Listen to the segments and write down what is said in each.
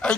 は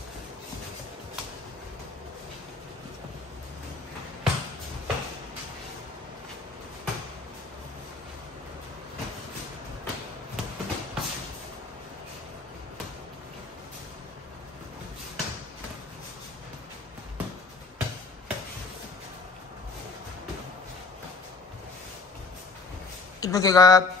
い1分経過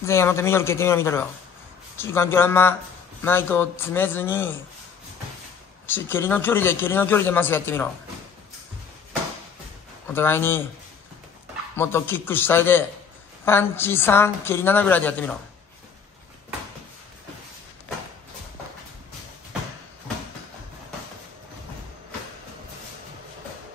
前山とミドル蹴ってみろミドルを中間距離あんまマイクを詰めずに蹴りの距離で蹴りの距離でまずやってみろ。お互いにもっとキック主体でパンチ3蹴り7ぐらいでやってみろ。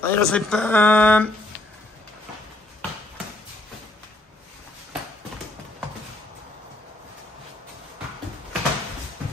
はいラスト1分。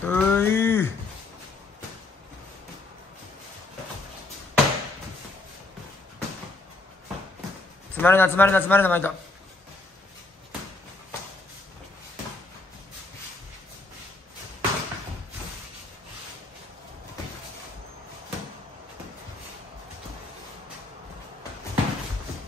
うい詰まるな詰まるな詰まるなマイト。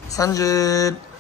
30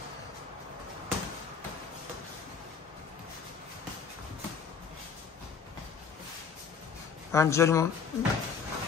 パンチよりも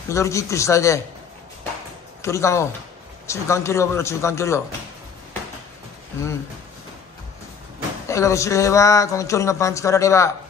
ミドルキック主体で距離感を中間距離を覚えろ中間距離を。うん。だけど周平はこの距離のパンチかられば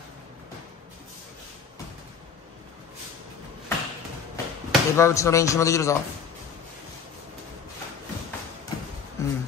レバー打ちの練習もできるぞ。うん。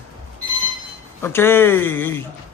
オッケー！